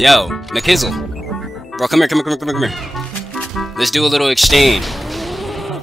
Yo, McKizzle. Bro, come here, come here, come here, come here, come here. Let's do a little exchange.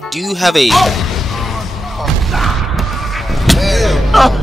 Do you have a...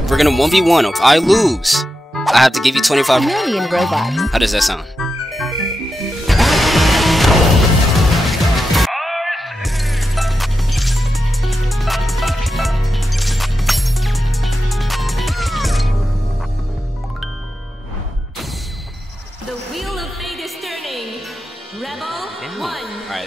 We're gonna 1v1. If I lose, I have to give you 25... Million Robux. How does that sound?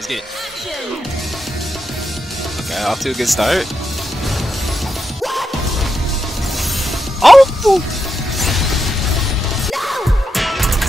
Let's get it. Okay, off to a good start. Oh!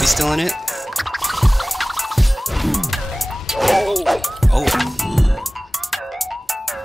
He's still in it? Oh.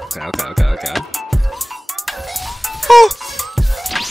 Okay, okay, okay, okay. Oh!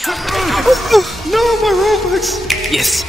oh, oh. No, my Robux! Yes!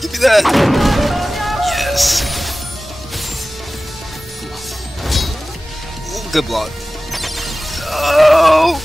Give me that! Good block. Oh!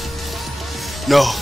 No!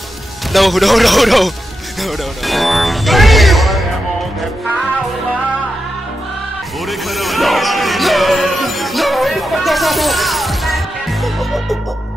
No, no, no, no! No, no, no.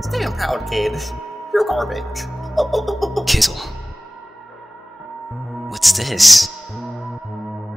Stand proud, kid. You're garbage. Kizzle. What's this?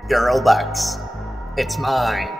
Your Robux. It's mine.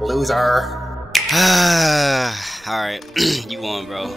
Loser. Ah, alright. you won, bro.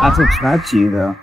That's a catchy though.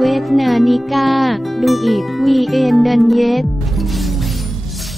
เวทนานิก้า ดูอีกวีเอ็นดันเยส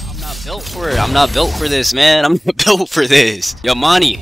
I'm not built for it. I'm not built for this, man. I'm not built for this. Yo, Monty.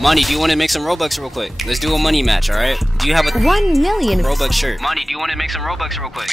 Monty, do you want to make some Robux real quick? Let's do a money match, alright? Do you have a 1 million Robux shirt? Monty, do you want to make some Robux real quick?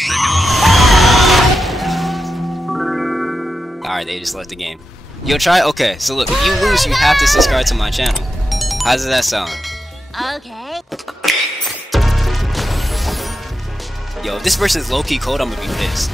Alright, they just left the game. Yo, try. Okay, so look, if you lose, you have to subscribe to my channel. How does that sound? Okay. Yo, if this person's low key cold, I'm gonna be pissed.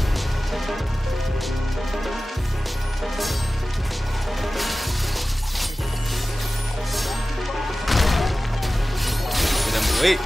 Wait.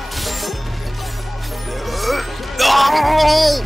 No!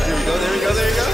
There we go, there we go, there we go.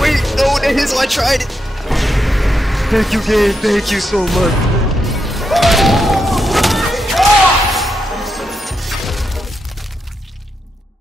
Wait, no, that is I tried it. Thank you, Gabe. Thank you so much.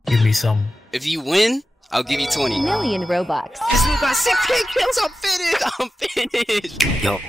Give me some. If you win, I'll give you 20. million Robux. This dude got 6k kills. I'm finished. I'm finished. Yo,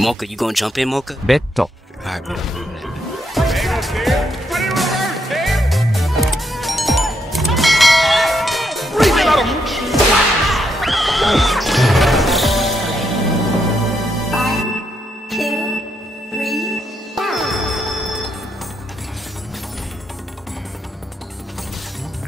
Mocha, you gonna jump in, Mocha? Betto. Alright, bro.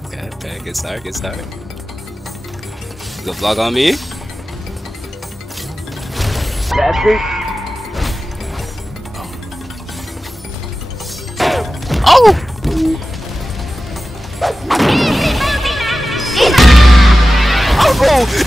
Okay, okay, good start, good start. Good vlog on me. That's it.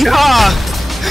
Nah!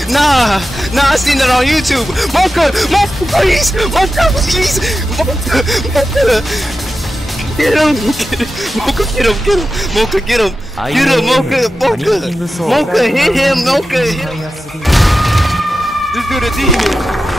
Nah! Nah, I seen that on YouTube! Mocha! Mocha, please! Mocha, please! Mocha! Mocha! Get him! Get him! Mocha, get him! Get him! Mocha, get him! Get him! Mocha! Mocha! Mocha, hit him! Mocha, hit him! This dude a demon!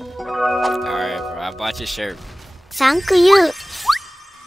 Alright, bro, I bought your shirt. Thank you.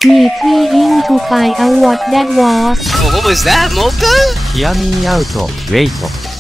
Me playing to find out what that was. Oh, what was that, Mocha? Hear me out. Wait.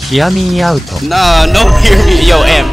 Hear me out. Nah, no hear me. Yo, M.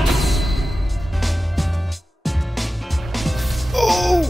Oh.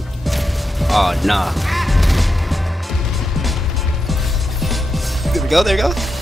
Oh, nah. There we go, there we go.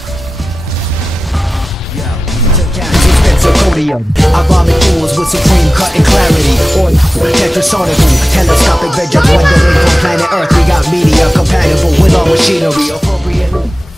Zirconium. I vomit jewels with supreme cut and clarity. On tetrasonical, telescopic vision, wondering from planet Earth. We got media compatible with our machinery. Appropriate.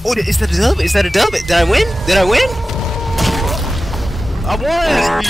Oh, is that a dub? Is that a dub? Did I win? Did I win? I won!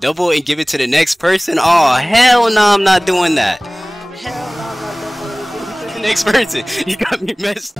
Double and give it to the next person? Oh, hell no, I'm not doing that. Hell no, I'm not doing that. Next person. You got me messed.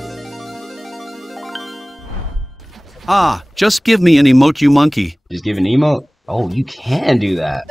Ah, just give me an emote, you monkey. Just give an emote? Oh, you can do that.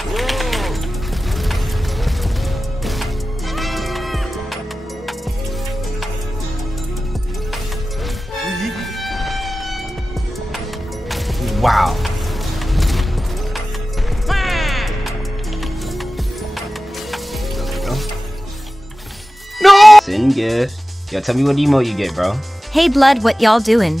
No! Gift. Yo, tell me what emo you get, bro. Hey blood, what y'all doing?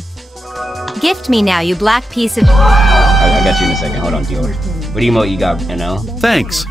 Gift me now, you black piece of I, I got you in a second. Hold on, Dior. What emote you got, you know? Thanks.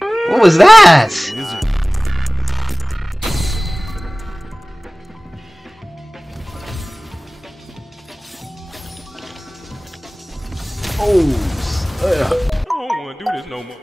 What was that? Oh, I don't want to do this no more.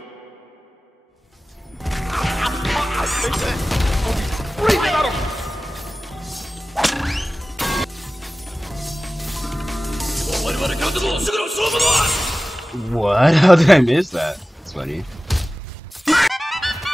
What? How did I miss that? That's funny.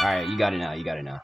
Alright, you got it now, you got it now.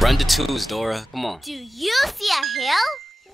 Run to twos, Dora. Come on. Do you see a hill?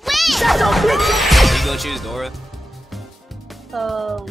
Wait! You gonna choose, Dora? Um,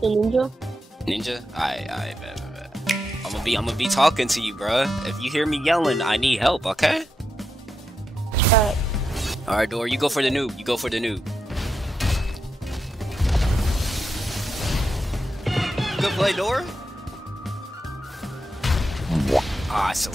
the ninja. Ninja? I, I, bet, bet, bet. I'm gonna be, I'm gonna be talking to you, bruh. If you hear me yelling, I need help, okay? Alright. All right, Dora, you go for the noob. You go for the noob. Good play, Dora. Ah, so.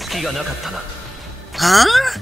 Huh?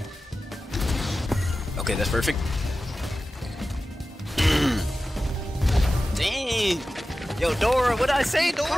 Okay, that's perfect. Dang. Yo, Dora, what did I say, Dora?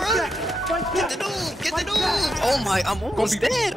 Get the noob, get the noob. Oh my, I'm almost dead.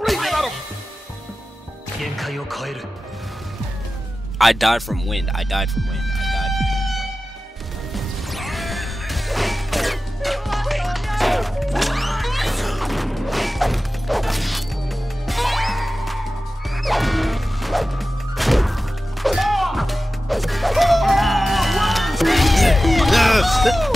I died from wind. I died from wind. I died.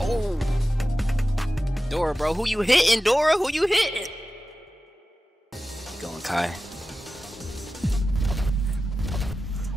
Oh. Dora, bro, who you hitting? Dora, who you hitting? Going, Kai.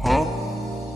Huh?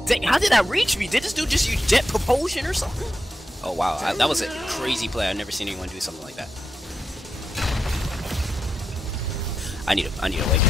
Dang, how did that reach me? Did this dude just use jet propulsion or something? Oh wow, I, that was a crazy play. I've never seen anyone do something like that. I need a, I need a wake.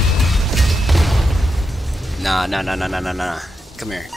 Nah, nah, nah, nah, nah, nah, nah. Come here.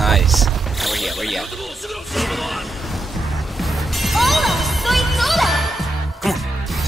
Nice. Where you at? Where you at?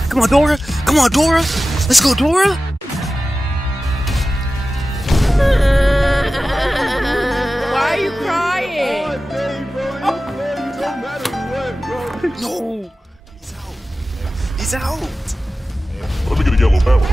Come on, Dora! Come on, Dora! Let's go, Dora! Why are you crying? No! He's out! Let me get a yellow barrel.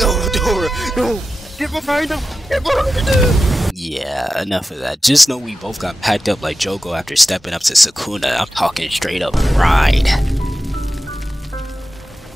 No, Dora! No! Get behind him! Get behind him! Yeah, enough of that. Just know we both got packed up like Jogo after stepping up to Sukuna. I'm talking straight up ride.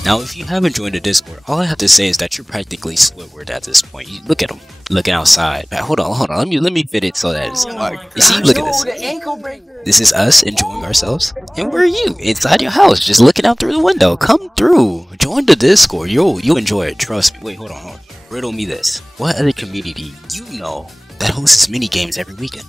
Now, if you haven't joined the Discord, all I have to say is that you're practically Squidward at this point. You look at him, looking outside. Hold on, hold on. Let me let me fit it so that it's. you see, look at this. This is us enjoying ourselves, and where are you? Inside your house, just looking out through the window. Come through, join the Discord. You'll you'll enjoy it. Trust me. Wait, hold on, hold on. Riddle me this: What other community you know that hosts mini games every weekend?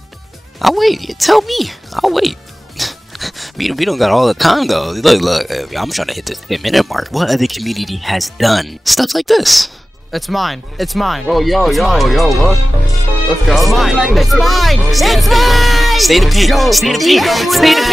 I'll wait. Tell me. I'll wait. we, we don't got all the time though. Look, look, uh, I'm trying to hit the 10 minute mark. What other community has done stuff like this? It's mine. It's mine. Oh, yo, It's yo, mine. yo, what? Let's go. It's mine. It's mine. It's mine. Stay in the pink. Stay in the pink. Stay in the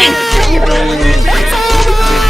pink.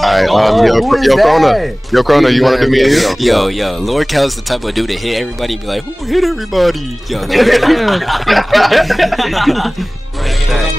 Bro. Alright, um, yo, who is yo, that? Krona. Yo, Krona, you wanna do me and you? Yo, yo, Lord Cal's the type of dude to hit everybody and be like, who hit everybody? Yo,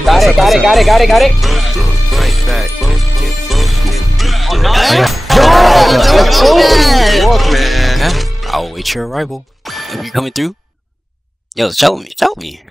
Got it, got it, got it, got it, got it. Fuck, man. I'll wait your arrival. Are you coming through? Yo, show me, show me.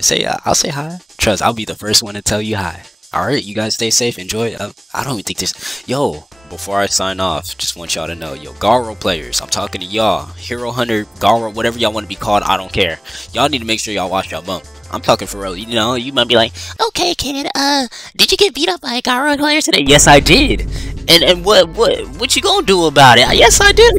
Say, uh, I'll say hi. Trust, I'll be the first one to tell you hi. All right, you guys stay safe. Enjoy. Uh, I don't even think this. Yo, before I sign off, just want y'all to know, yo, Garou players, I'm talking to y'all. Hero Hunter, Garou, whatever y'all want to be called, I don't care. Y'all need to make sure y'all wash y'all bump. I'm talking for real. You know, you might be like, okay, kid, uh, did you get beat up by a Garou player today? Yes, I did. And and what what what you gonna do about it? Yes, I did. I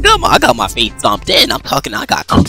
got my, I got my face stomped in. I'm talking. I got clapped.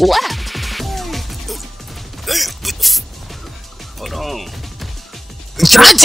Hold on.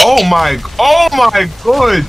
Oh my, oh my god.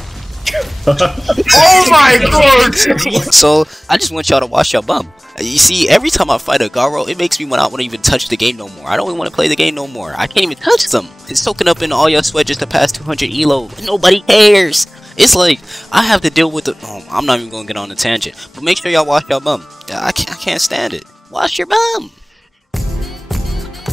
oh my god. so I just want y'all to wash your bum. You see, every time I fight a Garou, it makes me want not want to even touch the game no more. I don't even want to play the game no more. I can't even touch them. It's soaking up in all your sweat just to pass 200 elo. Nobody cares. It's like I have to deal with the. Oh, I'm not even gonna get on a tangent, but make sure y'all wash your bum. I can't, I can't stand it. Wash your bum.